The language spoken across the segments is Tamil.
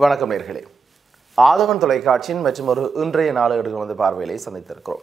வணக்கம் நேர்களே. ஆதவன் தொலைக்காட்சியின் மற்றும் ஒரு இன்றைய நாளேடுகள் வந்து பார்வையிலே சந்தித்திருக்கிறோம்.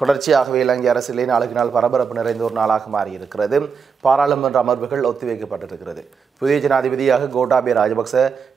தொடர்ச்சியாகவே இலங்கை அரசியலே நாளுக்கு நாள் பரபரப்பு நிறைந்த ஒரு நாளாக மாறியிருக்கிறது. பாராளுமன்ற அமர்வுகள் ஒத்திவைக்கப்பட்டிருக்கிறது. புதிய ஜனாதிபதியாக கோட்டாபய ராஜபக்ச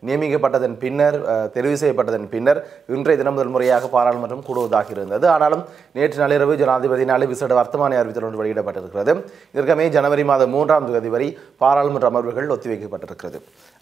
நியமிக்கப்பட்டதன் பின்னர் தெரிவு செய்யப்பட்டதன் பின்னர் இன்றைய தினம் முதல் முறையாக பாராளுமன்றம் கூடுவதாக இருந்தது. ஆனாலும் நேற்று நள்ளிரவு ஜனாதிபதியினாலே விசேட வர்த்தமானி அறிவித்தல் ஒன்று வெளியிடப்பட்டிருக்கிறது. இதற்கமே ஜனவரி மாதம் மூன்றாம் தேதி வரை பாராளுமன்ற அமர்வுகள் ஒத்திவைக்கப்பட்டிருக்கிறது.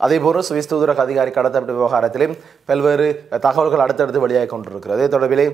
அதேபோன்று சுவிஸ் தூதரக அதிகாரி கடத்தப்பட்ட விவகாரத்திலும் பல்வேறு தகவல்கள் அடுத்தடுத்து வெளியாகி கொண்டிருக்கிறது. தொடர்பிலே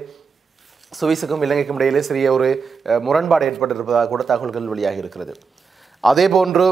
சுவிஸுக்கும் இலங்கைக்கும் இடையிலே சிறிய ஒரு முரண்பாடு ஏற்பட்டிருப்பதாக கூட தகவல்கள் வெளியாகி இருக்கிறது. அதே போன்று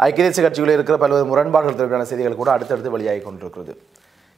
ஐக்கிய தேசிய கட்சிகளில் இருக்கிற பல்வேறு முரண்பாடுகள் தொடர்பான செய்திகள் கூட அடுத்தடுத்து வெளியாகி கொண்டிருக்கிறது.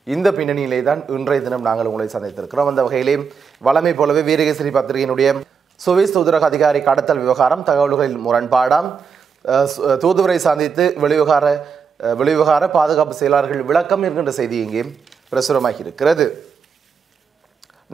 இந்த பின்னணியிலே தான் இன்றைய தினம் நாங்கள் உங்களை சந்தித்திருக்கிறோம். அந்த வகையிலே வளமை போலவே வீரகேசரி பத்திரிகையினுடைய சுவிஸ் தூதரக அதிகாரி கடத்தல் விவகாரம் தகவல்களில் முரண்பாடாம் தூதுவரை சந்தித்து வெளிவிவகார அஹ், வெளிவிவகார பாதுகாப்பு செயலாளர்கள் விளக்கம் என்கின்ற செய்தி இங்கே பிரசுரமாகி இருக்கிறது.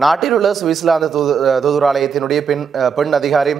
நாட்டில் உள்ள சுவிட்சர்லாந்து தூது தூதராலயத்தினுடைய தூதுராலயத்தினுடைய பெண் பெண் அதிகாரி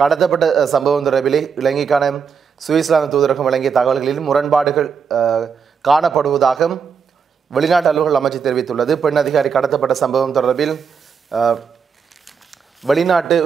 கடத்தப்பட்ட சம்பவம் தொடர்பிலே இலங்கைக்கான சுவிட்சர்லாந்து தூதரகம் வழங்கிய தகவல்களில் முரண்பாடுகள் காணப்படுவதாக வெளிநாட்டு அலுவலர்கள் அமைச்சு தெரிவித்துள்ளது. பெண் அதிகாரி கடத்தப்பட்ட சம்பவம் தொடர்பில் வெளிநாட்டு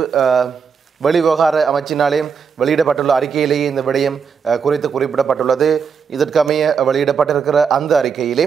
வெளிவிவகார அமைச்சினாலே வெளியிடப்பட்டுள்ள அறிக்கையிலேயே இந்த விடயம் குறித்து குறிப்பிடப்பட்டுள்ளது. இதற்கமைய வெளியிடப்பட்டிருக்கிற அந்த அறிக்கையிலே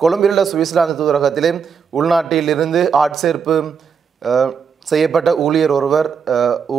கொழும்பிலுள்ள சுவிஸ்லாந்து தூதரகத்திலே உள்நாட்டிலிருந்து ஆட்சேர்ப்பு செய்யப்பட்ட ஊழியர் ஒருவர்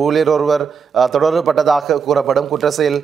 ஊழியர் ஒருவர் தொடரப்பட்டதாக கூறப்படும் குற்ற செயல்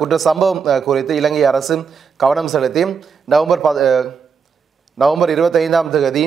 குற்ற சம்பவம் குறித்து இலங்கை அரசு கவனம் செலுத்தி நவம்பர் பத நவம்பர் இருபத்தைந்தாம் தேதி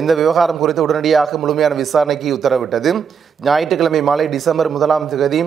இந்த விவகாரம் குறித்து உடனடியாக முழுமையான விசாரணைக்கு உத்தரவிட்டது. ஞாயிற்றுக்கிழமை மாலை டிசம்பர் முதலாம் தேதி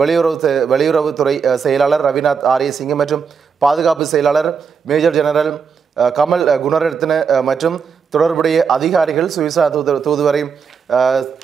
வெளியுறவு வெளியுறவுத்துறை செயலாளர் ரவிநாத் ஆரிய சிங் மற்றும் பாதுகாப்பு செயலாளர் மேஜர் ஜெனரல் கமல் குணரத்ன மற்றும் தொடர்புடைய அதிகாரிகள் சுவிசா தூது தூதுவரையும்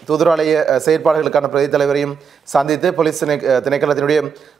தூதுராலய செயற்பாடுகளுக்கான பிரதி தலைவரையும் சந்தித்து போலீஸ் திணை திணைக்களத்தினுடைய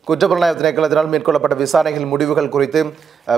குற்றப்புலனாய்வு திணைக்களத்தினால் மேற்கொள்ளப்பட்ட விசாரணைகள் முடிவுகள் குறித்து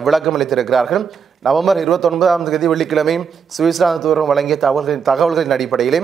விளக்கம் அளித்திருக்கிறார்கள். நவம்பர் இருபத்தொன்பதாம் தேதி வெள்ளிக்கிழமை சுவிட்சர்லாந்து தூதரகம் வழங்கிய தகவல்களின் தகவல்களின் அடிப்படையிலே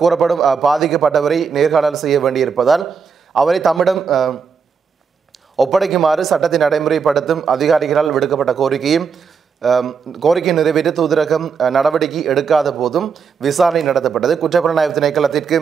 கூறப்படும் பாதிக்கப்பட்டவரை நேர்காணல் செய்ய வேண்டியிருப்பதால் அவரை தம்மிடம் ஒப்படைக்குமாறு சட்டத்தை நடைமுறைப்படுத்தும் அதிகாரிகளால் விடுக்கப்பட்ட கோரிக்கையும் கோரிக்கை நிறைவேற்ற தூதரகம் நடவடிக்கை எடுக்காத போதும் விசாரணை நடத்தப்பட்டது. குற்றப்புலனாய்வு திணைக்களத்திற்கு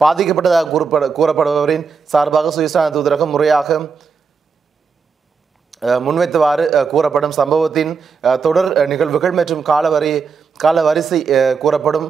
பாதிக்கப்பட்டதாக கூறப்பட கூறப்படுபவரின் சார்பாக சுவிட்சர்லாந்து தூதரகம் முறையாக முன்வைத்தவாறு கூறப்படும் சம்பவத்தின் தொடர் நிகழ்வுகள் மற்றும் காலவரி கால வரிசை கூறப்படும்.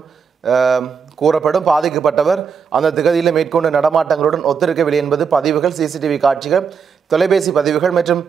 கூறப்படும். பாதிக்கப்பட்டவர் அந்த திகதியில் மேற்கொண்ட நடமாட்டங்களுடன் ஒத்திருக்கவில்லை என்பது பதிவுகள் சிசிடிவி காட்சிகள் தொலைபேசி பதிவுகள் மற்றும்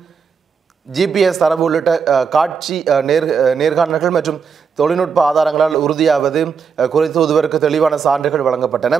ஜிபிஎஸ் தரவு உள்ளிட்ட காட்சி நேர் நேர்காணல்கள் மற்றும் தொழில்நுட்ப ஆதாரங்களால் உறுதியாவது குறித்து ஒருவருக்கு தெளிவான சான்றுகள் வழங்கப்பட்டன.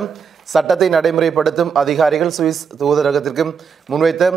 சட்டத்தை நடைமுறைப்படுத்தும் அதிகாரிகள் சுவிஸ் தூதரகத்திற்கு முன்வைத்த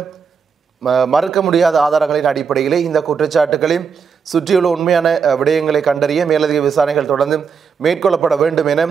மறுக்க முடியாத ஆதாரங்களின் அடிப்படையிலே இந்த குற்றச்சாட்டுகளையும் சுற்றியுள்ள உண்மையான விடயங்களை கண்டறிய மேலதிக விசாரணைகள் தொடர்ந்து மேற்கொள்ளப்பட வேண்டும் என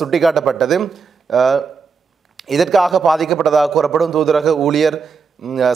சுட்டிக்காட்டப்பட்டது. இதற்காக பாதிக்கப்பட்டதாக கூறப்படும் தூதரக ஊழியர்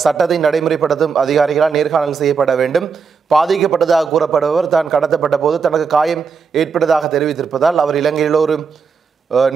சட்டத்தை நடைமுறைப்படுத்தும் அதிகாரிகளால் நேர்காணல் செய்யப்பட வேண்டும். பாதிக்கப்பட்டதாக கூறப்படுபவர் தான் கடத்தப்பட்ட போது தனக்கு காயம் ஏற்பட்டதாக தெரிவித்திருப்பதால் அவர் இலங்கையில் ஒரு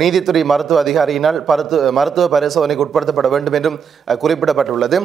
நீதித்துறை மருத்துவ அதிகாரியினால் பருத்து மருத்துவ பரிசோதனைக்கு உட்படுத்தப்பட வேண்டும் என்றும் குறிப்பிடப்பட்டுள்ளது.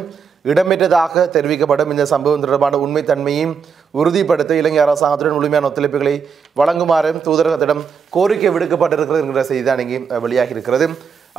இடம்பெற்றதாக தெரிவிக்கப்படும் இந்த சம்பவம் தொடர்பான உண்மைத்தன்மையும் உறுதிப்படுத்த இலங்கை அரசாங்கத்துடன் முழுமையான ஒத்துழைப்புகளை வழங்குமாறு தூதரகத்திடம் கோரிக்கை விடுக்கப்பட்டிருக்கிறது என்கிற செய்தி தான் இங்கே வெளியாகி இருக்கிறது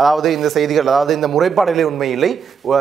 அதாவது இந்த செய்திகள் அதாவது இந்த முறைப்பாடுகளே உண்மை இல்லை.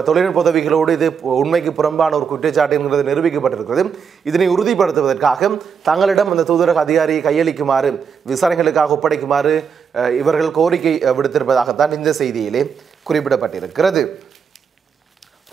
தொழில்நுட்ப உதவிகளோடு இது உண்மைக்கு புறம்பான ஒரு குற்றச்சாட்டு என்கிறது நிரூபிக்கப்பட்டிருக்கிறது. இதனை உறுதிப்படுத்துவதற்காக தங்களிடம் அந்த தூதரக அதிகாரியை கையளிக்குமாறு விசாரணைகளுக்காக ஒப்படைக்குமாறு இவர்கள் கோரிக்கை விடுத்திருப்பதாகத்தான் இந்த செய்தியிலே குறிப்பிடப்பட்டிருக்கிறது.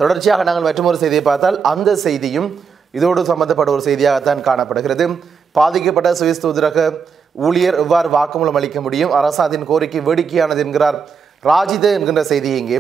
தொடர்ச்சியாக நாங்கள் மற்றொரு செய்தியை பார்த்தால் அந்த செய்தியும் இதோடு சம்பந்தப்பட்ட ஒரு செய்தியாகத்தான் காணப்படுகிறது. பாதிக்கப்பட்ட சுவிஸ் தூதரக ஊழியர் எவ்வாறு வாக்குமூலம் அளிக்க முடியும்? அரசாதின் கோரிக்கை வேடிக்கையானது என்கிறார் ராஜித என்கின்ற செய்தி இங்கே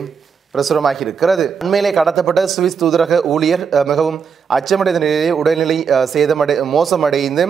பிரசுரமாகி இருக்கிறது. அண்மையிலே கடத்தப்பட்ட சுவிஸ் தூதரக ஊழியர் மிகவும் அச்சமடைந்த நிலையிலே உடல்நிலை சேதமடை மோசமடைந்து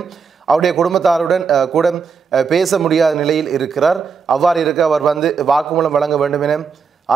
அவருடைய குடும்பத்தாருடன் கூட பேச முடியாத நிலையில் இருக்கிறார். அவ்வாறு இருக்க அவர் வந்து வாக்குமூலம் வழங்க வேண்டும் என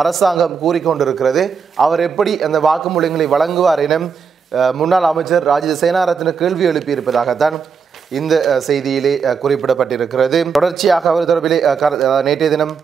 அரசாங்கம் கூறிக்கொண்டிருக்கிறது. அவர் எப்படி அந்த வாக்குமூலங்களை வழங்குவார் என முன்னாள் அமைச்சர் ராஜித சேனாரத்தின கேள்வி எழுப்பியிருப்பதாகத்தான் இந்த செய்தியிலே குறிப்பிடப்பட்டிருக்கிறது. தொடர்ச்சியாக அவர் தொடர்பிலே நேற்றைய தினம்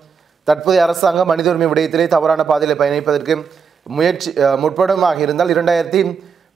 தற்போதைய அரசாங்கம் மனித உரிமை விடயத்திலே தவறான பாதையில் பயணிப்பதற்கு முயற்சி அஹ், முற்படுமாக இருந்தால் இரண்டாயிரத்தி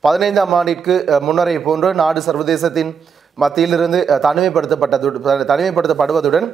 பதினைந்தாம் ஆண்டிற்கு முன்னரை போன்று நாடு சர்வதேசத்தின் மத்தியிலிருந்து தனிமைப்படுத்தப்பட்டது தனிமைப்படுத்தப்படுவதுடன்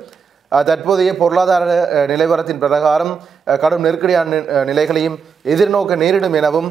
தற்போதைய பொருளாதார நிலவரத்தின் பிரகாரம் கடும் நெருக்கடியான நி- நிலைகளையும் எதிர்நோக்க நேரிடும் எனவும்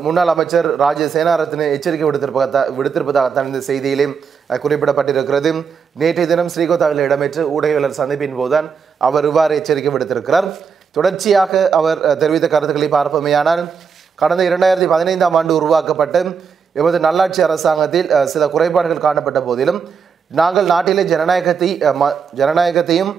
முன்னாள் அமைச்சர் ராஜ சேனாரத்ன எச்சரிக்கை விடுத்திருப்பதாக விடுத்திருப்பதாகத்தான் இந்த செய்தியிலே குறிப்பிடப்பட்டிருக்கிறது. நேற்றைய தினம் ஸ்ரீகோதாவில் இடம்பெற்ற ஊடகவியலர் சந்திப்பின் போதுதான் அவர் இவ்வாறு எச்சரிக்கை விடுத்திருக்கிறார். தொடர்ச்சியாக அவர் தெரிவித்த கருத்துக்களை பார்ப்போமேயானால் கடந்த இரண்டாயிரத்தி பதினைந்தாம் ஆண்டு உருவாக்கப்பட்ட எமது நல்லாட்சி அரசாங்கத்தில் சில குறைபாடுகள் காணப்பட்ட போதிலும் நாங்கள் நாட்டிலே ஜனநாயகத்தை ம- ஜனநாயகத்தையும்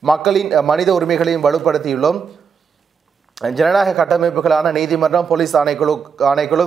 மக்களின் மனித உரிமைகளையும் வலுப்படுத்தியுள்ளோம். ஜனநாயக கட்டமைப்புகளான நீதிமன்றம் போலீஸ் ஆணைக்குழு ஆணைக்குழு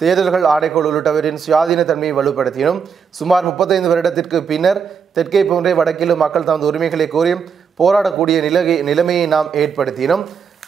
தேர்தல்கள் ஆணைக்குழு உள்ளிட்டவரின் சுயாதீன தன்மையை வலுப்படுத்தினோம் சுமார் முப்பத்தைந்து வருடத்திற்கு பின்னர் தெற்கை போன்றே வடக்கிலும் மக்கள் தமது உரிமைகளை கோரி போராடக்கூடிய நிலை நிலைமையை நாம் ஏற்படுத்தினோம்.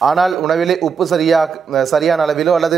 ஆனால் உணவிலே உப்பு சரியாக சரியான அளவிலோ அல்லது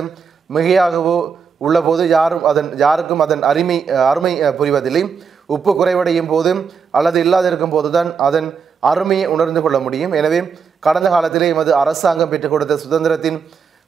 மிகையாகவோ உள்ளபோது யாரும் அதன் யாருக்கும் அதன் அருமை அருமை புரிவதில்லை. உப்பு குறைவடையும் போது அல்லது இல்லாதிருக்கும் போதுதான் அதன் அருமையை உணர்ந்து கொள்ள முடியும். எனவே கடந்த காலத்திலே எமது அரசாங்கம் பெற்றுக் கொடுத்த சுதந்திரத்தின்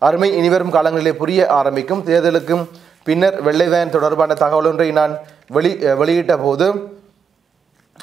அருமை இனிவரும் காலங்களிலே புரிய ஆரம்பிக்கும். தேர்தலுக்கும் பின்னர் வெள்ளை வேன் தொடர்பான தகவல் ஒன்றை நான் வெளி வெளியிட்ட போது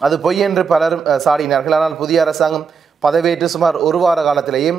அது பொய் என்று பலரும் சாடினார்கள். ஆனால் புதிய அரசாங்கம் பதவியேற்று சுமார் ஒரு வார காலத்திலேயே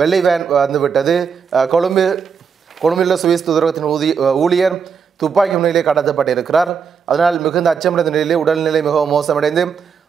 வெள்ளை வேன் வந்துவிட்டது. கொழும்பு கொழும்பிலுள்ள சுவிஸ் தூதரகத்தின் ஊதி ஊழியர் துப்பாக்கி முன்னிலே கடத்தப்பட்டிருக்கிறார். அதனால் மிகுந்த அச்சமடைந்த நிலையிலே உடல்நிலை மிகவும் மோசமடைந்து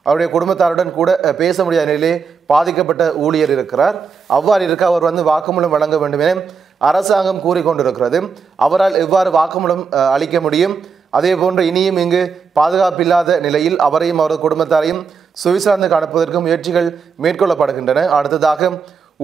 அவருடைய குடும்பத்தாருடன் கூட பேச முடியாத நிலையிலே பாதிக்கப்பட்ட ஊழியர் இருக்கிறார். அவ்வாறு இருக்க அவர் வந்து வாக்குமூலம் வழங்க வேண்டும் என அரசாங்கம் கூறிக்கொண்டிருக்கிறது. அவரால் எவ்வாறு வாக்குமூலம் அளிக்க முடியும்? அதே போன்று இனியும் இங்கு பாதுகாப்பில்லாத நிலையில் அவரையும் அவரது குடும்பத்தாரையும் சுவிட்சர்லாந்துக்கு அனுப்புவதற்கு முயற்சிகள் மேற்கொள்ளப்படுகின்றன. அடுத்ததாக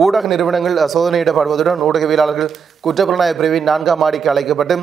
ஊடக நிறுவனங்கள் சோதனையிடப்படுவதுடன் ஊடகவியலாளர்கள் குற்றப்புலனாய்வு பிரிவின் நான்காம் மாடிக்கு அழைக்கப்பட்டு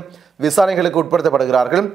விசாரணைகளுக்கு உட்படுத்தப்படுகிறார்கள்.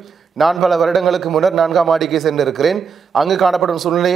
நான் பல வருடங்களுக்கு முன்னர் நான்காம் மாடிக்கு சென்றிருக்கிறேன். அங்கு காணப்படும் சூழ்நிலை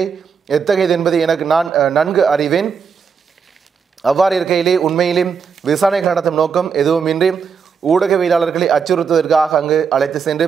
எத்தகையது என்பதை எனக்கு நான் நன்கு அறிவேன். அவ்வாறு இருக்கையிலே உண்மையிலே விசாரணைகள் நடத்தும் நோக்கம் எதுவுமின்றி ஊடகவியலாளர்களை அச்சுறுத்துவதற்காக அங்கு அழைத்து சென்று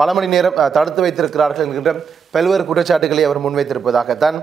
பல மணி நேரம் தடுத்து வைத்திருக்கிறார்கள் என்கின்ற பல்வேறு குற்றச்சாட்டுகளை அவர் முன்வைத்திருப்பதாகத்தான்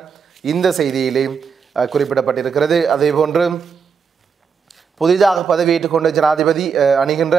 இந்த செய்தியிலே குறிப்பிடப்பட்டிருக்கிறது. அதே போன்று புதிதாக பதவியேற்றுக் கொண்ட ஜனாதிபதி அணிகின்ற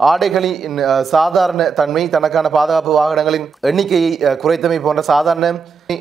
ஆடைகளின் சாதாரண தன்மை தனக்கான பாதுகாப்பு வாகனங்களின் எண்ணிக்கையை குறைத்தமை போன்ற சாதாரண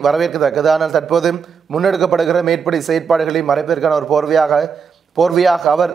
வரவேற்கத்தக்கது. ஆனால் தற்போது முன்னெடுக்கப்படுகிற மேற்படி செயற்பாடுகளை மறைப்பதற்கான ஒரு போர்வையாக போர்வையாக அவர்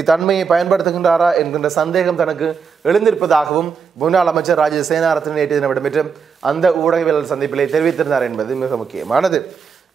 இத்தன்மையை பயன்படுத்துகின்றாரா என்கின்ற சந்தேகம் தனக்கு எழுந்திருப்பதாகவும் முன்னாள் அமைச்சர் ராஜ சேனாரத்தின் நேற்று தினம் இடம்பெற்ற அந்த ஊடகவியலாளர் சந்திப்பிலே தெரிவித்திருந்தார் என்பது மிக முக்கியமானது.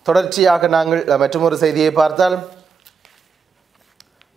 தொடர்ச்சியாக நாங்கள் மற்றும் மற்றொரு செய்தியை பார்த்தால்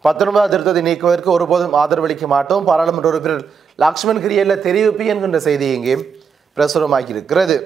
பத்தொன்பதாவது திருத்தத்தை நீக்குவதற்கு ஒருபோதும் ஆதரவளிக்க மாட்டோம். பாராளுமன்ற உறுப்பினர் லக்ஷ்மண் கிரியல்ல தெரிவிப்பு என்கின்ற செய்தி இங்கே பிரசுரமாகியிருக்கிறது.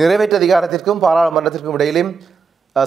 நிறைவேற்று அதிகாரத்திற்கும் பாராளுமன்றத்திற்கும் இடையிலும்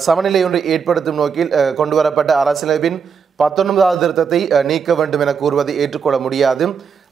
சமநிலை ஒன்று ஏற்படுத்தும் நோக்கில் கொண்டு வரப்பட்ட அரசியலமைப்பின் பத்தொன்பதாவது திருத்தத்தை நீக்க வேண்டும் என கூறுவதை ஏற்றுக்கொள்ள முடியாது.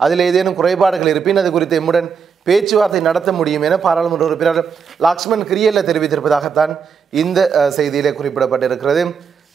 அதில் ஏதேனும் குறைபாடுகள் இருப்பின் அது குறித்து எம்முடன் பேச்சுவார்த்தை நடத்த முடியும் என பாராளுமன்ற உறுப்பினர் லக்ஷ்மண் கிரியல்ல தெரிவித்திருப்பதாகத்தான் இந்த செய்தியிலே குறிப்பிடப்பட்டிருக்கிறது.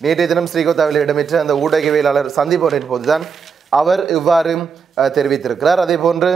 நேற்றைய தினம் ஸ்ரீகோத்தாவில் இடம்பெற்ற அந்த ஊடகவியலாளர் சந்திப்போரின் போதுதான் அவர் இவ்வாறு தெரிவித்திருக்கிறார். அதே போன்று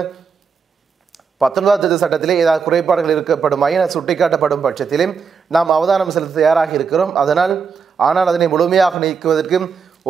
பத்தொன்பதாம் தேதி சட்டத்திலே ஏதாவது குறைபாடுகள் இருக்கப்படுமா என சுட்டிக்காட்டப்படும் பட்சத்திலே நாம் அவதானம் செலுத்த தயாராக இருக்கிறோம். அதனால் ஆனால் அதனை முழுமையாக நீக்குவதற்கு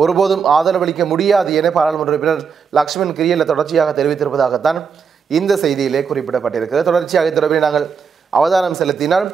ஒருபோதும் ஆதரவளிக்க முடியாது என பாராளுமன்ற உறுப்பினர் லக்ஷ்மண் கிரியல்ல தொடர்ச்சியாக தெரிவித்திருப்பதாகத்தான் இந்த செய்தியிலே குறிப்பிடப்பட்டிருக்கிறது. தொடர்ச்சியாக தொடர்பில் நாங்கள் அவதானம் செலுத்தினால்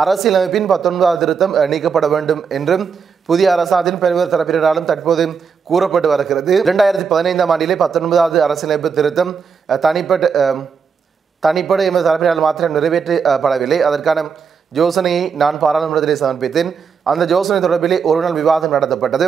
அரசியலமைப்பின் பத்தொன்பதாவது திருத்தம் நீக்கப்பட வேண்டும் என்றும் புதிய அரசாதின் பல்வேறு தரப்பினராலும் தற்போது கூறப்பட்டு வருகிறது. இரண்டாயிரத்தி பதினைந்தாம் ஆண்டிலே பத்தொன்பதாவது அரசியலமைப்பு திருத்தம் தனிப்பட்ட தனிப்படை எமது தரப்பினால் மாத்திரம் நிறைவேற்றப்படவில்லை. அதற்கான யோசனையை நான் பாராளுமன்றத்திலே சமர்ப்பித்தேன். அந்த யோசனை தொடர்பிலே ஒரு நாள் விவாதம் நடத்தப்பட்டது.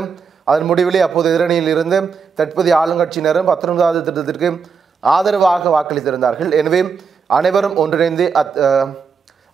அதன் முடிவிலே அப்போது எதிரணியில் இருந்து தற்போதைய ஆளுங்கட்சியினரும் பத்தொன்பதாவது திருத்தத்திற்கு ஆதரவாக வாக்களித்திருந்தார்கள். எனவே அனைவரும் ஒன்றிணைந்து அத்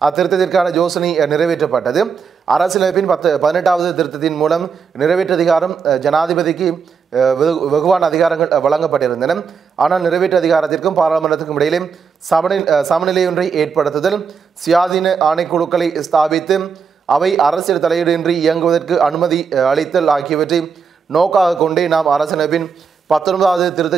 அத்திருத்தத்திற்கான யோசனை நிறைவேற்றப்பட்டது. அரசியலமைப்பின் பத்து பதினெட்டாவது திருத்தத்தின் மூலம் நிறைவேற்று அதிகாரம் ஜனாதிபதிக்கு வெகு- வெகுவான அதிகாரங்கள் வழங்கப்பட்டிருந்தன. ஆனால் நிறைவேற்று அதிகாரத்திற்கும் பாராளுமன்றத்திற்கும் இடையிலே சமநிலை சமநிலையொன்றை ஏற்படுத்துதல் சுயாதீன ஆணைக்குழுக்களை ஸ்தாபித்து அவை அரசியல் தலையீடின்றி இயங்குவதற்கு அனுமதி அளித்தல் ஆகியவற்றை நோக்காக கொண்டே நாம் அரசியலமைப்பின் பத்தொன்பதாவது திருத்த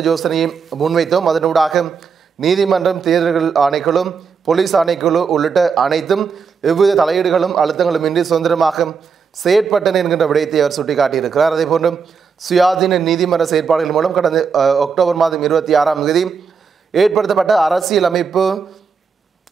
யோசனையை முன்வைத்தோம். அதனூடாக நீதிமன்றம் தேர்தல்கள் ஆணைக்குழும் போலீஸ் ஆணைக்குழு உள்ளிட்ட அனைத்தும் எவ்வித தலையீடுகளும் அழுத்தங்களும் இன்றி சுதந்திரமாக செயற்பட்டன என்கின்ற விடயத்தை அவர் சுட்டிக்காட்டியிருக்கிறார். அதே போன்று சுயாதீன நீதிமன்ற செயற்பாடுகள் மூலம் கடந்த அக்டோபர் மாதம் இருபத்தி ஆறாம் தேதி ஏற்படுத்தப்பட்ட அரசியல் அமைப்பு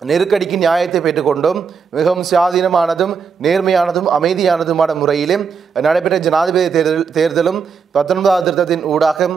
நெருக்கடிக்கு நியாயத்தை பெற்றுக்கொண்டும் மிகவும் சுயாதீனமானதும் நேர்மையானதும் அமைதியானதுமான முறையிலே நடைபெற்ற ஜனாதிபதி தேர்தல் தேர்தலும் பத்தொன்பதாவது திருத்தத்தின் ஊடாக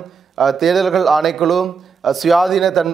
தேர்தல்கள் ஆணைக்குழு சுயாதீன தன்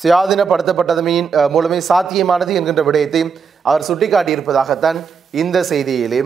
சுயாதீனப்படுத்தப்பட்டதமையின் மூலமே சாத்தியமானது என்கின்ற விடயத்தை அவர் சுட்டிக்காட்டியிருப்பதாகத்தான் இந்த செய்தியிலே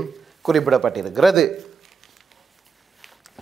குறிப்பிடப்பட்டிருக்கிறது.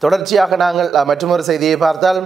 தொடர்ச்சியாக நாங்கள் மற்றொரு செய்தியை பார்த்தால்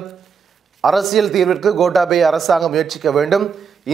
அரசியல் தீர்விற்கு கோட்டாபே அரசாங்கம் முயற்சிக்க வேண்டும்.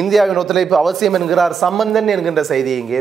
இந்தியாவின் ஒத்துழைப்பு அவசியம் என்கிறார் சம்பந்தன் என்கின்ற செய்தி இங்கே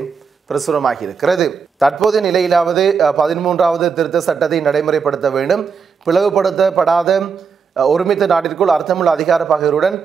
பிரசுரமாகி இருக்கிறது தற்போதைய நிலையிலாவது பதிமூன்றாவது திருத்த சட்டத்தை நடைமுறைப்படுத்த வேண்டும். பிளவுபடுத்தப்படாத ஒருமித்த நாட்டிற்குள் அர்த்தமுள்ள அதிகார பகிர்வுடன்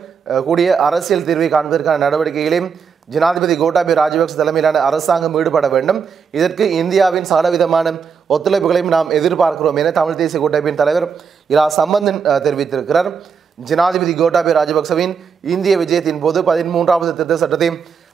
கூடிய அரசியல் தீர்வை காண்பதற்கான நடவடிக்கைகளையும் ஜனாதிபதி கோட்டாபி ராஜபக்ச தலைமையிலான அரசாங்கம் ஈடுபட வேண்டும். இதற்கு இந்தியாவின் சகலவிதமான ஒத்துழைப்புகளையும் நாம் எதிர்பார்க்கிறோம் என தமிழ் தேசிய கூட்டமைப்பின் தலைவர் இரா சம்பந்தன் தெரிவித்திருக்கிறார். ஜனாதிபதி கோட்டாபே ராஜபக்சவின் இந்திய விஜயத்தின் போது பதிமூன்றாவது திருத்த சட்டத்தை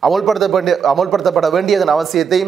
அமுல்படுத்த வேண்டிய அமுல்படுத்தப்பட வேண்டியதன் அவசியத்தை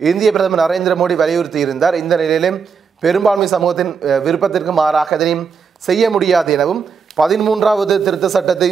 இந்திய பிரதமர் நரேந்திர மோடி வலியுறுத்தி இருந்தார் இந்த நிலையிலும் பெரும்பான்மை சமூகத்தின் விருப்பத்திற்கு மாறாக அதனையும் செய்ய முடியாது எனவும் பதிமூன்றாவது திருத்த சட்டத்தை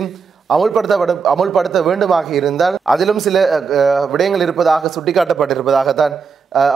அமுல்படுத்தப்பட அமுல்படுத்த வேண்டுமாக இருந்தால் அதிலும் சில விடயங்கள் இருப்பதாக சுட்டிக்காட்டப்பட்டிருப்பதாகத்தான்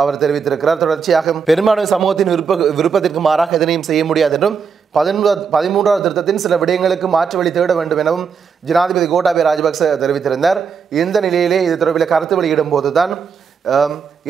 அவர் தெரிவித்திருக்கிறார். தொடர்ச்சியாக பெரும்பான்மை சமூகத்தின் விருப்ப விருப்பத்திற்கு மாறாக எதனையும் செய்ய முடியாது என்றும் பதிமூன்றாவது பதிமூன்றாவது திருத்தத்தின் சில விடயங்களுக்கு மாற்று வழி தேட வேண்டும் எனவும் ஜனாதிபதி கோட்டாபய ராஜபக்ச தெரிவித்திருந்தார். இந்த நிலையிலே இது தொடர்பில் கருத்து வெளியிடும் போதுதான்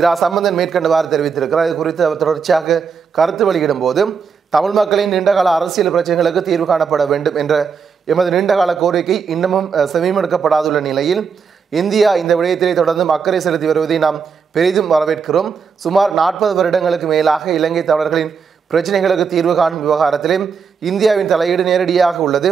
இரா சம்பந்தன் மேற்கண்டவாறு தெரிவித்திருக்கிறார். இது குறித்து அவர் தொடர்ச்சியாக கருத்து வெளியிடும் போது தமிழ் மக்களின் நீண்டகால அரசியல் பிரச்சனைகளுக்கு தீர்வு காணப்பட வேண்டும் என்ற எமது நீண்டகால கோரிக்கை இன்னமும் அஹ், செவிமடுக்கப்படாதுள்ள நிலையில் இந்தியா இந்த விடயத்திலே தொடர்ந்து அக்கறை செலுத்தி வருவதை நாம் பெரிதும் வரவேற்கிறோம். சுமார் நாற்பது வருடங்களுக்கு மேலாக இலங்கை தமிழர்களின் பிரச்சனைகளுக்கு தீர்வு காணும் விவகாரத்திலே இந்தியாவின் தலையீடு நேரடியாக உள்ளது.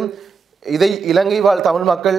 இதை இலங்கை வாழ் தமிழ் மக்கள்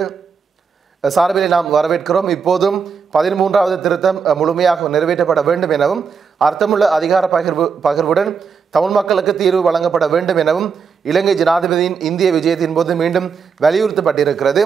சார்பில் நாம் வரவேற்கிறோம். இப்போதும் பதிமூன்றாவது திருத்தம் முழுமையாக நிறைவேற்றப்பட வேண்டும் எனவும் அர்த்தமுள்ள அதிகார பகிர்வு பகிர்வுடன் தமிழ் மக்களுக்கு தீர்வு வழங்கப்பட வேண்டும் எனவும் இலங்கை ஜனாதிபதியின் இந்திய விஜயத்தின் போது மீண்டும் வலியுறுத்தப்பட்டிருக்கிறது.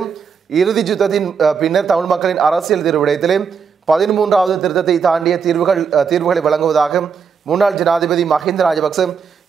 இறுதி யுத்தத்தின் பின்னர் தமிழ் மக்களின் அரசியல் தீர்வு பதிமூன்றாவது திருத்தத்தை தாண்டிய தீர்வுகள் தீர்வுகளை வழங்குவதாக முன்னாள் ஜனாதிபதி மஹிந்த ராஜபக்ச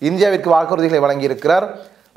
இந்தியாவிற்கு வாக்குறுதிகளை வழங்கியிருக்கிறார்.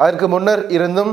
அதற்கு முன்னர் இருந்தும்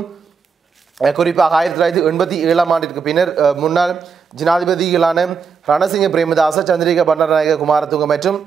குறிப்பாக ஆயிரத்தி தொள்ளாயிரத்தி எண்பத்தி ஏழாம் ஆண்டிற்கு பின்னர் முன்னாள் ஜனாதிபதிகளான ரணசிங்க பிரேமதாச சந்திரிகா பண்டாரநாயக குமாரதுங்க மற்றும்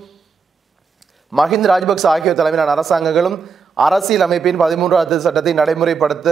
மஹிந்த ராஜபக்ச ஆகியோர் தலைமையிலான அரசாங்கங்களும் அரசியல் அமைப்பின் பதிமூன்றாவது சட்டத்தை நடைமுறைப்படுத்த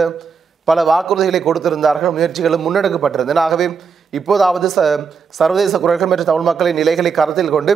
பல வாக்குறுதிகளை கொடுத்திருந்தார்கள். முயற்சிகளும் முன்னெடுக்கப்பட்டிருந்தன. ஆகவே இப்போதாவது ச சர்வதேச குரல்கள் மற்றும் தமிழ் மக்களின் நிலைகளை கருத்தில் கொண்டு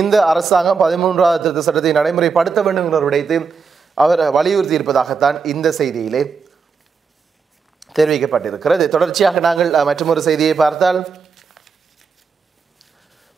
இந்த அரசாங்கம் பதிமூன்றாவது திருத்த சட்டத்தை நடைமுறைப்படுத்த வேண்டும் என்ற விடயத்தை அவர் வலியுறுத்தி இருப்பதாகத்தான் இந்த செய்தியிலே தெரிவிக்கப்பட்டிருக்கிறது. தொடர்ச்சியாக நாங்கள் மற்றொரு செய்தியை பார்த்தால்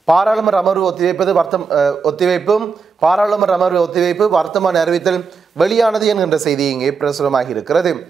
பாராளுமன்ற அமர்வு ஒத்திவைப்பது வர்த்தம் ஒத்திவைப்பும் பாராளுமன்ற அமர்வு ஒத்திவைப்பு வர்த்தமான அறிவித்தல் வெளியானது என்கின்ற செய்தி இங்கே பிரசுரமாகியிருக்கிறது.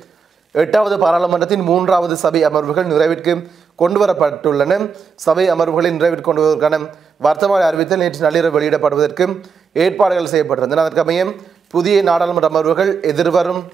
எட்டாவது பாராளுமன்றத்தின் மூன்றாவது சபை அமர்வுகள் நிறைவிற்கு கொண்டு வரப்பட்டுள்ளன சபை அமர்வுகளை நிறைவிற்கு கொண்டு வருவதற்கான வர்த்தமான அறிவித்தல் நேற்று நள்ளிரவு வெளியிடப்படுவதற்கு ஏற்பாடுகள் செய்யப்பட்டிருந்தன. அதற்கமைய புதிய நாடாளுமன்ற அமர்வுகள் எதிர்வரும்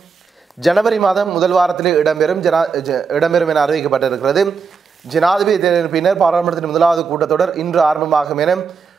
ஜனவரி மாதம் முதல் வாரத்திலே இடம்பெறும் ஜனா ஜ- இடம்பெறும் என அறிவிக்கப்பட்டிருக்கிறது. ஜனாதிபதி தேர்தலின் பின்னர் பாராளுமன்றத்தின் முதலாவது கூட்டத்தொடர் இன்று ஆரம்பமாகும் என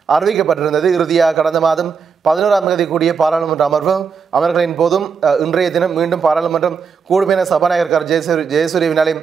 அறிவிக்கப்பட்டிருந்தது. இறுதியாக கடந்த மாதம் பதினோராம் தேதி கூடிய பாராளுமன்ற அமர்வு அமர்வுகளின் போதும் இன்றைய தினம் மீண்டும் பாராளுமன்றம் கூடும் என சபாநாயகர் கார் ஜெயசூரி ஜெயசூரியவினாலே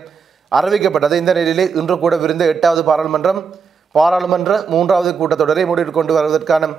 அறிவிக்கப்பட்டது. இந்த நிலையிலே இன்று கூட விருந்த எட்டாவது பாராளுமன்றம் பாராளுமன்ற மூன்றாவது கூட்டத்தொடரை முடிவு கொண்டு வருவதற்கான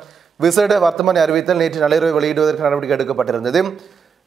விசேட வர்த்தமானி அறிவித்தல் நேற்று நள்ளிரவு வெளியிடுவதற்கு நடவடிக்கை எடுக்கப்பட்டிருந்தது.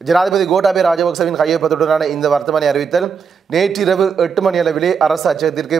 ஜனாதிபதி கோட்டாபய ராஜபக்சவின் கையொப்பத்துடனான இந்த வர்த்தமானி அறிவித்தல் நேற்றிரவு எட்டு மணி அளவிலே அரசு அச்சகத்திற்கு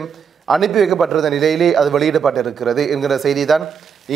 அனுப்பி வைக்கப்பட்டிருந்த நிலையிலே அது வெளியிடப்பட்டிருக்கிறது என்கிற செய்தி தான்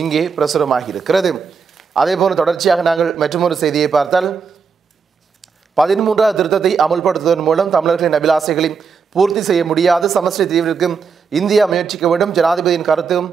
இங்கே பிரசுரமாகியிருக்கிறது. அதே போல தொடர்ச்சியாக நாங்கள் மற்றொரு செய்தியை பார்த்தால் பதிமூன்றாவது திருத்தத்தை அமல்படுத்துவதன் மூலம் தமிழர்களின் அபிலாசைகளை பூர்த்தி செய்ய முடியாது சமஸ்டி தீர்விற்கு இந்தியா முயற்சிக்க வேண்டும். ஜனாதிபதியின் கருத்தும்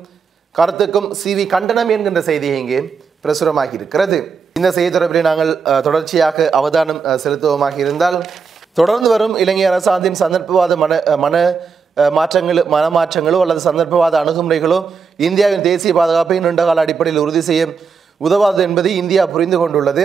கருத்துக்கும் சிவி கண்டனம் என்கின்ற செய்தியை இங்கே பிரசுரமாகி இருக்கிறது இந்த செய்தி தொடர்பில் நாங்கள் தொடர்ச்சியாக அவதானம் செலுத்துவோமாக இருந்தால் தொடர்ந்து வரும் இலங்கை அரசாங்கத்தின் சந்தர்ப்பவாத மன மன அஹ், மாற்றங்களோ மனமாற்றங்களோ அல்லது சந்தர்ப்பவாத அணுகுமுறைகளோ இந்தியாவின் தேசிய பாதுகாப்பை நீண்டகால அடிப்படையில் உறுதி செய்ய உதவாது என்பதை இந்தியா புரிந்து கொண்டுள்ளது.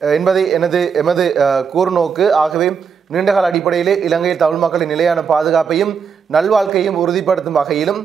என்பதை எனது எமது கூர்நோக்கு. ஆகவே நீண்டகால அடிப்படையிலே இலங்கையில் தமிழ் மக்களின் நிலையான பாதுகாப்பையும் நல்வாழ்க்கையும் உறுதிப்படுத்தும் வகையிலும்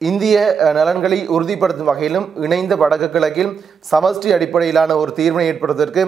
இந்திய நலன்களை உறுதிப்படுத்தும் வகையிலும் இணைந்த வடக்கு கிழக்கில் சமஷ்டி அடிப்படையிலான ஒரு தீர்வினை ஏற்படுவதற்கு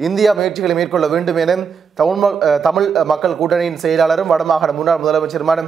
இந்தியா முயற்சிகளை மேற்கொள்ள வேண்டும் என தமிழ் ம- தமிழ் மக்கள் கூட்டணியின் செயலாளரும் வடமாகாண முன்னாள் முதலமைச்சருமான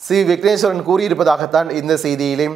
சி. விக்னேஸ்வரன் கூறியிருப்பதாகத்தான் இந்த செய்தியிலே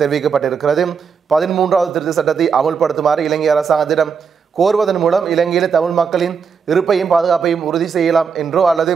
தெரிவிக்கப்பட்டிருக்கிறது. பதிமூன்றாவது திருத்த சட்டத்தை அமுல்படுத்துமாறு இலங்கை அரசாங்கத்திடம் கோருவதன் மூலம் இலங்கையில் தமிழ் மக்களின் இருப்பையும் பாதுகாப்பையும் உறுதி செய்யலாம் என்றோ அல்லது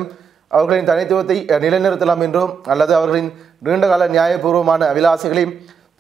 அவர்களின் தனித்துவத்தை நிலைநிறுத்தலாம் என்றோ அல்லது அவர்களின் நீண்டகால நியாயபூர்வமான அபிலாசைகளை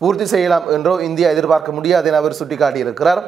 பூர்த்தி செய்யலாம் என்றோ இந்தியா எதிர்பார்க்க முடியாது என அவர் சுட்டிக்காட்டியிருக்கிறார்.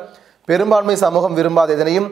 பெரும்பான்மை சமூகம் விரும்பாத இதனையும்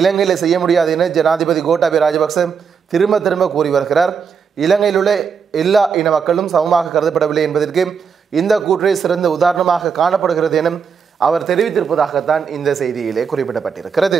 இலங்கையில் செய்ய முடியாது என ஜனாதிபதி கோட்டாபய ராஜபக்ச திரும்ப திரும்ப கூறி வருகிறார். இலங்கையில் உள்ள எல்லா இன மக்களும் சமமாக கருதப்படவில்லை என்பதற்கு இந்த கூற்றே சிறந்த உதாரணமாக காணப்படுகிறது எனும் அவர் தெரிவித்திருப்பதாகத்தான் இந்த செய்தியிலே குறிப்பிடப்பட்டிருக்கிறது.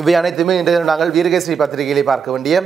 இவை அனைத்துமே இன்றைய நாங்கள் வீரகேஸ்ரீ பத்திரிகையிலே பார்க்க வேண்டிய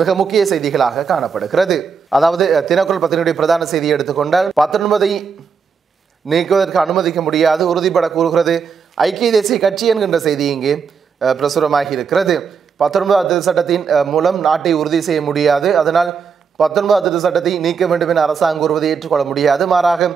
மிக முக்கிய செய்திகளாக காணப்படுகிறது. அதாவது தினக்குள் பத்திரிகையுடைய பிரதான செய்தியை எடுத்துக்கொண்டால் பத்தொன்பதை நீக்குவதற்கு அனுமதிக்க முடியாது உறுதிபட கூறுகிறது. ஐக்கிய தேசிய கட்சி என்கின்ற செய்தி இங்கே பிரசுரமாகி இருக்கிறது. பத்தொன்பதாவது சட்டத்தின் மூலம் நாட்டை உறுதி செய்ய முடியாது. அதனால் பத்தொன்பதாவது திருத்த சட்டத்தை நீக்க வேண்டும் என அரசாங்கம் கூறுவதை ஏற்றுக்கொள்ள முடியாது. மாறாக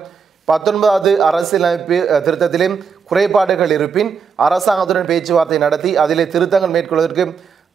பத்தொன்பதாவது அரசியலமைப்பு திருத்தத்திலும் திருத்தத்திலே குறைபாடுகள் இருப்பின் அரசாங்கத்துடன் பேச்சுவார்த்தை நடத்தி அதிலே திருத்தங்கள் மேற்கொள்வதற்கு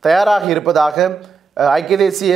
தயாராக இருப்பதாக ஐக்கிய தேசிய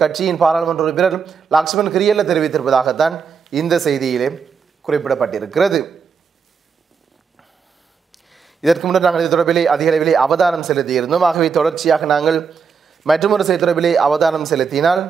கட்சியின் பாராளுமன்ற உறுப்பினர் லக்ஷ்மண் கிரியல்ல தெரிவித்திருப்பதாகத்தான் இந்த செய்தியிலே குறிப்பிடப்பட்டிருக்கிறது. இதற்கு முன்னர் நாங்கள் இது தொடர்பிலே அதிக அளவிலே அவதானம் செலுத்தியிருந்தோம். ஆகவே தொடர்ச்சியாக நாங்கள் மற்றொரு செய்தி தொடர்பிலே அவதானம் செலுத்தினால்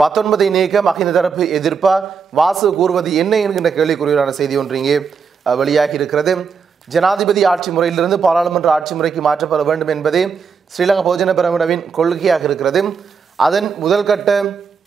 பத்தொன்பதை நீக்க மகிந்த தரப்பு எதிர்ப்பா? வாசு கூறுவது என்ன என்கின்ற கேள்விக்குறியான செய்தி ஒன்று இங்கே வெளியாகி இருக்கிறது. ஜனாதிபதி ஆட்சி முறையிலிருந்து பாராளுமன்ற ஆட்சி முறைக்கு மாற்றப்பட வேண்டும் என்பதே ஸ்ரீலங்கா போஜன பிரமிடவின் கொள்கையாக இருக்கிறது. அதன் முதல் கட்ட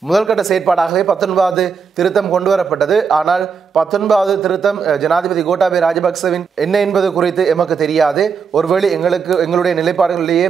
முதல் கட்ட செயற்பாடாகவே பத்தொன்பதாவது திருத்தம் கொண்டு வரப்பட்டது ஆனால் பத்தொன்பதாவது திருத்தம் ஜனாதிபதி கோட்டாபய ராஜபக்சவின் என்ன என்பது குறித்து எமக்கு தெரியாது. ஒருவேளை எங்களுக்கு எங்களுடைய நிலைப்பாடுகளிலேயே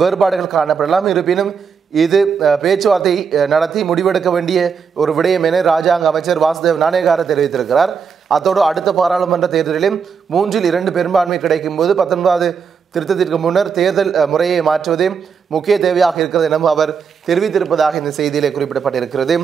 வேறுபாடுகள் காணப்படலாம். இருப்பினும் இது பேச்சுவார்த்தை நடத்தி முடிவெடுக்க வேண்டிய ஒரு விடயம் என ராஜாங்க அமைச்சர் வாசுதேவ் நாணயகார தெரிவித்திருக்கிறார். அத்தோடு அடுத்த பாராளுமன்ற தேர்தலிலும் மூன்றில் இரண்டு பெரும்பான்மை கிடைக்கும் போது பத்தொன்பதாவது திருத்தத்திற்கு முன்னர் தேர்தல் முறையை மாற்றுவதே முக்கிய தேவையாக இருக்கிறது எனவும் அவர் தெரிவித்திருப்பதாக இந்த செய்தியிலே குறிப்பிடப்பட்டிருக்கிறது.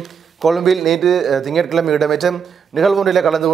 கொழும்பில் நேற்று திங்கட்கிழமை இடம்பெற்ற நிகழ்வு ஒன்றிலே கலந்து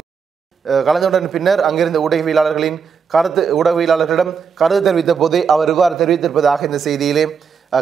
கலந்துடன் பின்னர் அங்கிருந்த ஊடகவியலாளர்களின் கருத்து ஊடகவியலாளர்களிடம் கருத்து தெரிவித்த போதே அவர் இவ்வாறு தெரிவித்திருப்பதாக இந்த செய்தியிலே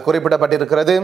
குறிப்பிடப்பட்டிருக்கிறது.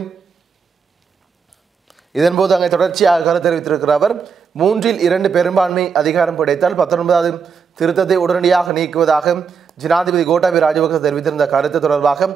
இதன்போது அங்கே தொடர்ச்சியாக கருத்து தெரிவித்திருக்கிற அவர். மூன்றில் இரண்டு பெரும்பான்மை அதிகாரம் கிடைத்தால் பத்தொன்பதாவது திருத்தத்தை உடனடியாக நீக்குவதாக ஜனாதிபதி கோட்டாபி ராஜபக்ச தெரிவித்திருந்த கருத்து தொடர்பாக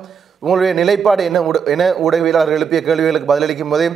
உங்களுடைய நிலைப்பாடு என்ன என ஊடகவியலாளர்கள் எழுப்பிய கேள்விகளுக்கு பதிலளிக்கும் போதே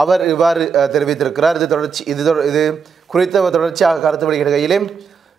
அவர் இவ்வாறு தெரிவித்திருக்கிறார். இது தொடர்ச்சி இது இது குறித்த தொடர்ச்சியாக கருத்து வெளியிடுகையிலே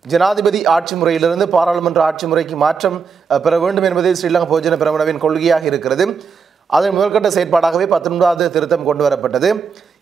ஜனாதிபதி ஆட்சி முறையிலிருந்து பாராளுமன்ற ஆட்சி முறைக்கு மாற்றம் பெற வேண்டும் என்பதே ஸ்ரீலங்கா போஜன பிரமணவின் கொள்கையாக இருக்கிறது. அதன் முதற்கட்ட செயற்பாடாகவே பத்தொன்பதாவது திருத்தம் கொண்டு வரப்பட்டது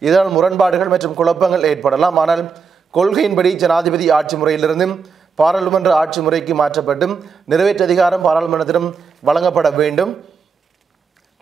இதனால் முரண்பாடுகள் மற்றும் குழப்பங்கள் ஏற்படலாம். ஆனால் கொள்கையின்படி ஜனாதிபதி ஆட்சி முறையிலிருந்து பாராளுமன்ற ஆட்சி முறைக்கு மாற்றப்பட்டும். நிறைவேற்று அதிகாரம் பாராளுமன்றத்திடம் வழங்கப்பட வேண்டும்.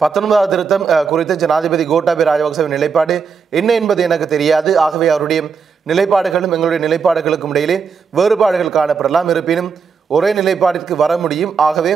பத்தொன்பதாவது திருத்தம் குறித்து ஜனாதிபதி கோட்டாபி ராஜபக்சவின் நிலைப்பாடு என்ன என்பது எனக்கு தெரியாது. ஆகவே அவருடைய நிலைப்பாடுகளும் எங்களுடைய நிலைப்பாடுகளுக்கும் இடையிலே வேறுபாடுகள் காணப்படலாம். இருப்பினும் ஒரே நிலைப்பாட்டிற்கு வர முடியும். ஆகவே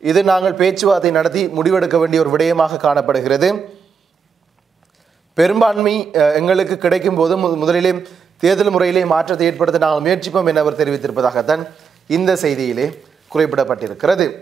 இது நாங்கள் பேச்சுவார்த்தை நடத்தி முடிவெடுக்க வேண்டிய ஒரு விடயமாக காணப்படுகிறது. பெரும்பான்மை எங்களுக்கு கிடைக்கும் போது மு- முதலிலே தேர்தல் முறையிலே மாற்றத்தை ஏற்படுத்த நாங்கள் முயற்சிப்போம் என அவர் தெரிவித்திருப்பதாகத்தான் இந்த செய்தியிலே குறிப்பிடப்பட்டிருக்கிறது.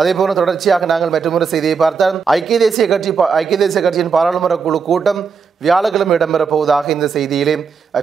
அதே போல தொடர்ச்சியாக நாங்கள் மற்றொரு செய்தியை பார்த்தால் ஐக்கிய தேசிய கட்சி ஐக்கிய தேசிய கட்சியின் பாராளுமன்ற குழு கூட்டம் வியாழக்கிழமை இடம்பெறப் போவதாக இந்த செய்தியிலே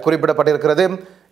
குறிப்பிடப்பட்டிருக்கிறது.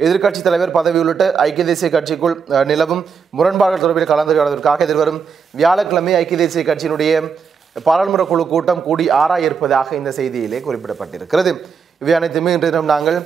எதிர்க்கட்சித் தலைவர் பதவி உள்ளிட்ட ஐக்கிய தேசிய கட்சிக்குள் நிலவும் முரண்பாடுகள் தொடர்பில் கலந்துரையாடுவதற்காக எதிர்வரும் வியாழக்கிழமை ஐக்கிய தேசிய கட்சியினுடைய பாராளுமன்ற குழு கூட்டம் கூடி ஆராய இருப்பதாக இந்த செய்தியிலே குறிப்பிடப்பட்டிருக்கிறது. இவை அனைத்துமே இன்று தினம் நாங்கள்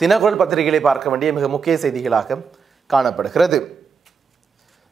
தினகுரல் பத்திரிகைகளை பார்க்க வேண்டிய மிக முக்கிய செய்திகளாக காணப்படுகிறது.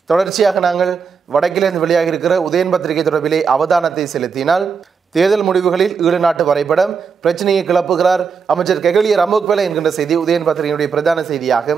தொடர்ச்சியாக நாங்கள் வடக்கிலிருந்து வெளியாக இருக்கிற உதயன் பத்திரிகை தொடர்பிலே அவதானத்தை செலுத்தினால் தேர்தல் முடிவுகளில் ஈடு நாட்டு வரைபடம் பிரச்சனையை கிளப்புகிறார் அமைச்சர் கெகலிய ரமோக்வெல என்கின்ற செய்தி உதயன் பத்திரிகையினுடைய பிரதான செய்தியாக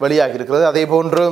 வெளியாகி இருக்கிறது அதே போன்று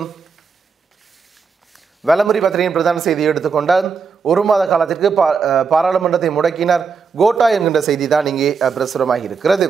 வலமுறை பத்திரிகையின் பிரதான செய்தியை எடுத்துக்கொண்டால் ஒரு மாத காலத்திற்கு பா பாராளுமன்றத்தை முடக்கினார் கோட்டா என்கின்ற செய்தி தான் இங்கே பிரசுரமாகி இருக்கிறது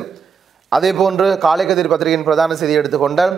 அதே போன்று காலைக்கதிர் பத்திரிகையின் பிரதான செய்தியை எடுத்துக்கொண்டால்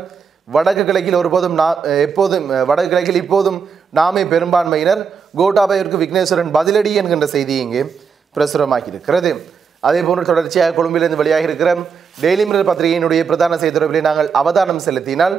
வடக்கு கிழக்கில் ஒருபோதும் நா எப்போதும் வடக்கு கிழக்கில் இப்போதும் நாமே பெரும்பான்மையினர் கோட்டாபாயிற்கு விக்னேஸ்வரன் பதிலடி என்கின்ற செய்தி இங்கே பிரசுரமாகியிருக்கிறது. அதே போன்று தொடர்ச்சியாக கொழும்பிலிருந்து வெளியாக இருக்கிற டெய்லி மிரர் பத்திரிகையினுடைய பிரதான செய்தி தொடர்பிலே நாங்கள் அவதானம் செலுத்தினால்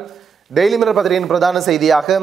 டெய்லி மிரர் பத்திரிகையின் பிரதான செய்தியாக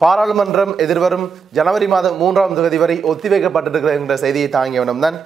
பாராளுமன்றம் எதிர்வரும் ஜனவரி மாதம் மூன்றாம் தேதி வரை ஒத்திவைக்கப்பட்டிருக்கிறது என்ற செய்தியை தாங்கியவனம் தான்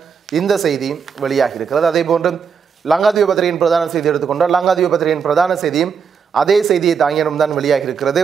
இந்த செய்தி வெளியாகி இருக்கிறது அதே போன்று லங்காதீப பத்திரிகையின் பிரதான செய்தி எடுத்துக்கொண்டால் லங்காதீப பத்திரிகையின் பிரதான செய்தியும் அதே செய்தியை தாங்கியனும் தான் வெளியாகி இருக்கிறது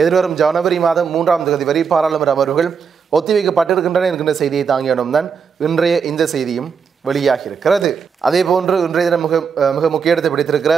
எதிர்வரும் ஜனவரி மாதம் மூன்றாம் தேதி வரை பாராளுமன்ற அமர்வுகள் ஒத்திவைக்கப்பட்டிருக்கின்றன என்கின்ற செய்தியை தாங்கியனும் தான் இன்றைய இந்த செய்தியும் வெளியாகி இருக்கிறது அதே போன்று இன்றைய தினம் மிக மிக முக்கிய இடத்தை பிடித்திருக்கிற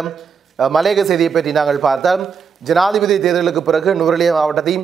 மலையக செய்தியை பற்றி நாங்கள் பார்த்தால் ஜனாதிபதி தேர்தலுக்கு பிறகு நுவரெலியா மாவட்டத்தை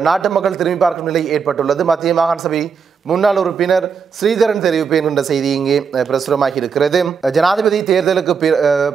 நாட்டு மக்கள் திரும்பி பார்க்கும் நிலை ஏற்பட்டுள்ளது. மத்திய மாகாண சபை முன்னாள் உறுப்பினர் ஸ்ரீதரன் தெரிவிப்பு என்கின்ற செய்தி இங்கே பிரசுரமாகி இருக்கிறது ஜனாதிபதி தேர்தலுக்கு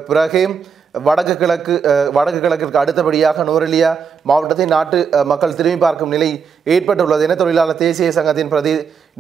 பிறகு வடக்கு கிழக்கு வடக்கு கிழக்கிற்கு அடுத்தபடியாக நுவரெலியா மாவட்டத்தை நாட்டு மக்கள் திரும்பி பார்க்கும் நிலை ஏற்பட்டுள்ளது என தொழிலாளர் தேசிய சங்கத்தின் பிரதி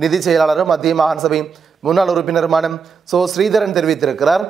நிதி செயலாளரும் மத்திய மாகாண சபை முன்னாள் உறுப்பினருமான சோ ஸ்ரீதரன் தெரிவித்திருக்கிறார்.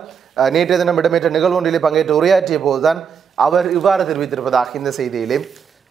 நேற்றைய தினம் இடம்பெற்ற நிகழ்வு ஒன்றிலே பங்கேற்று உரையாற்றிய போதுதான் அவர் இவ்வாறு தெரிவித்திருப்பதாக இந்த செய்தியிலே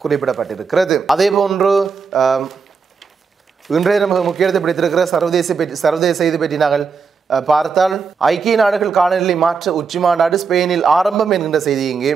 குறிப்பிடப்பட்டிருக்கிறது. அதே போன்று இன்றைய நமக்கு முக்கியத்தை பிடித்திருக்கிற சர்வதேச பற்றி சர்வதேச செய்தி பற்றி நாங்கள் பார்த்தால் ஐக்கிய நாடுகள் காலநிலை மாற்ற உச்சி மாநாடு ஸ்பெயினில் ஆரம்பம் என்கின்ற செய்தி இங்கே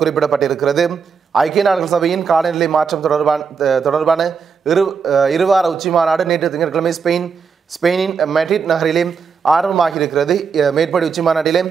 குறிப்பிடப்பட்டிருக்கிறது. ஐக்கிய நாடுகள் சபையின் காலநிலை மாற்றம் தொடர்பான தொடர்பான இரு இருவார உச்சி மாநாடு நேற்று திங்கட்கிழமை ஸ்பெயின் ஸ்பெயினின் மெட்ரிட் நகரிலே ஆரம்பமாகியிருக்கிறது. மேற்படி உச்சி மாநாட்டிலே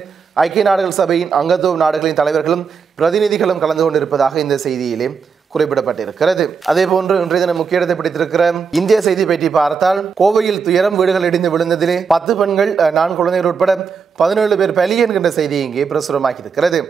ஐக்கிய நாடுகள் சபையின் அங்கத்துவ நாடுகளின் தலைவர்களும் பிரதிநிதிகளும் கலந்து கொண்டிருப்பதாக இந்த செய்தியிலே குறிப்பிடப்பட்டிருக்கிறது. அதே போன்று இன்றைய தினம் முக்கிய இடத்தை பிடித்திருக்கிற இந்திய செய்தி பற்றி பார்த்தால் கோவையில் துயரம் வீடுகள் இடிந்து விழுந்ததிலே பத்து பெண்கள் நான்கு குழந்தைகள் உட்பட பதினேழு பேர் பலி என்கின்ற செய்தி இங்கே பிரசுரமாகி இருக்கிறது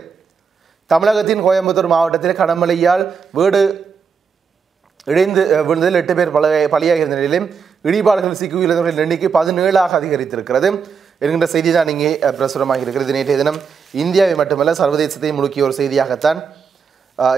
தமிழகத்தின் கோயம்புத்தூர் மாவட்டத்தில் கனமழையால் வீடு இடைந்து விழுந்ததில் எட்டு பேர் பழைய பலியாக இருந்த நிலையிலும் இடிபாடுகள் சிக்கியுள்ளவர்களின் எண்ணிக்கை பதினேழாக அதிகரித்திருக்கிறது என்கின்ற செய்தி தான் இங்கே அஹ், இருக்கிறது நேற்றைய தினம் இந்தியாவை மட்டுமல்ல சர்வதேசத்தை முழுக்கிய ஒரு செய்தியாகத்தான்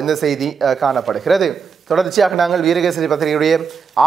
இந்த செய்தி காணப்படுகிறது. தொடர்ச்சியாக நாங்கள் வீரகேசரி பத்திரிகையுடைய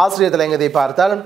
ஆசிரியர் தலையங்கத்தை பார்த்தால்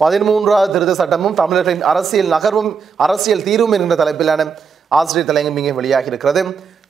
பதிமூன்றாவது திருத்த சட்டமும் தமிழர்களின் அரசியல் நகர்வும் அரசியல் தீர்வும் என்கிற தலைப்பிலான ஆசிரியர் தலைங்கம் இங்கே வெளியாகி இருக்கிறது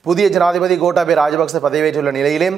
புதிய ஜனாதிபதி கோட்டாபே ராஜபக்ச பதவியேற்றுள்ள நிலையிலே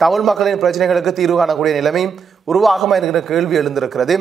தமிழ் மக்களின் பிரச்சனைகளுக்கு தீர்வு காணக்கூடிய நிலைமை உருவாகுமா என்கிற கேள்வி எழுந்திருக்கிறது.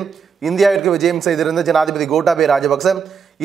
இந்தியாவிற்கு விஜயம் செய்திருந்த ஜனாதிபதி கோட்டாபே ராஜபக்ச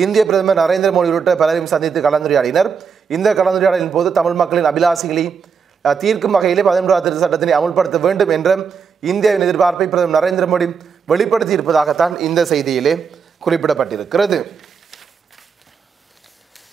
இந்திய பிரதமர் நரேந்திர மோடி உள்ளிட்ட பலரையும் சந்தித்து கலந்துரையாடினர். இந்த கலந்துரையாடலின் போது தமிழ் மக்களின் அபிலாசிகளை தீர்க்கும் வகையிலே பதினொன்றாவது திருத்த சட்டத்தினை அமுல்படுத்த வேண்டும் என்ற இந்தியாவின் எதிர்பார்ப்பை பிரதமர் நரேந்திர மோடி வெளிப்படுத்தி இருப்பதாகத்தான் இந்த செய்தியிலே குறிப்பிடப்பட்டிருக்கிறது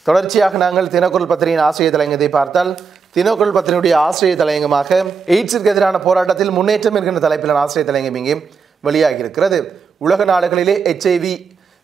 தொடர்ச்சியாக நாங்கள் தினக்குரல் பத்திரிகையின் ஆசிரியர் தலையங்கத்தை பார்த்தால் தினக்குரல் பத்திரிகையுடைய ஆசிரியர் தலையங்கமாக எய்ட்ஸிற்கு எதிரான போராட்டத்தில் முன்னேற்றம் என்கின்ற தலைப்பிலான ஆசிரியர் தலையங்கம் இங்கே வெளியாகியிருக்கிறது உலக நாடுகளிலே எச்ஐவி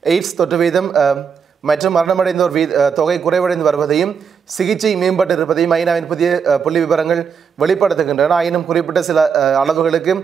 எய்ட்ஸ் தொற்று வீதம் அஹ், மற்றும் மரணமடைந்தோர் வீ தொகை குறைவடைந்து வருவதையும் சிகிச்சை மேம்பட்டு இருப்பதையும் ஐநாவின் புதிய புள்ளி விவரங்கள் வெளிப்படுத்துகின்றன. ஆயினும் குறிப்பிட்ட சில அளவுகளுக்கு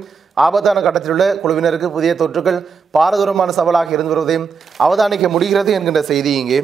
ஆபத்தான கட்டத்திலுள்ள குழுவினருக்கு புதிய தொற்றுகள் பாரதூரமான சவாலாக இருந்து வருவதையும் அவதானிக்க முடிகிறது என்கின்ற செய்தி இங்கே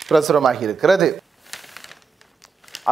பிரசுரமாகி இருக்கிறது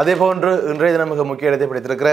அதே போன்று இன்றைய தினம் மிக முக்கிய இடத்தை பிடித்திருக்கிற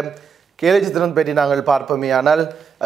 கேலி சித்திரம் பற்றி நாங்கள் பார்ப்போமே. ஆனால்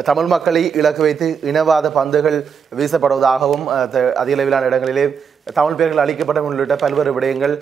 தமிழ் மக்களை இலக்கு வைத்து இனவாத பந்துகள் வீசப்படுவதாகவும் அதிகளவிலான அதிக அளவிலான இடங்களிலே தமிழ் பெயர்கள் அளிக்கப்படும் உள்ளிட்ட பல்வேறு விடயங்கள்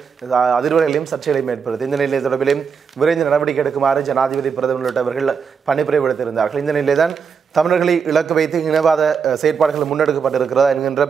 அதிர்வலைகளையும் சர்ச்சைகளையும் ஏற்படுத்தி இந்த நிலை தொடர்பிலும் விரைந்து நடவடிக்கை எடுக்குமாறு ஜனாதிபதி பிரதமர் உள்ளிட்டவர்கள் பணிப்புரை விடுத்திருந்தார்கள். இந்த நிலையிலே தான் தமிழர்களை இலக்கு வைத்து இனவாத செயற்பாடுகள் முன்னெடுக்கப்பட்டிருக்கிறதா என்கின்ற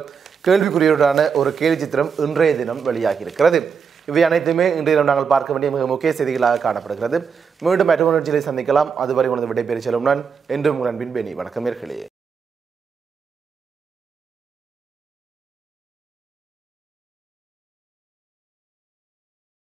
கேள்விக்குறியுடனான ஒரு கேலி சித்திரம் இன்றைய தினம் வெளியாகியிருக்கிறது. இவை அனைத்துமே இன்றைய நாங்கள் பார்க்க வேண்டிய மிக முக்கிய செய்திகளாக காணப்படுகிறது. மீண்டும் மற்றொரு நிகழ்ச்சியை சந்திக்கலாம். அதுவரை உனது விடைபெறச் செல்லும் நான் என்றும் உங்கள் அன்பின் பெனி வணக்கம் நேர்களே.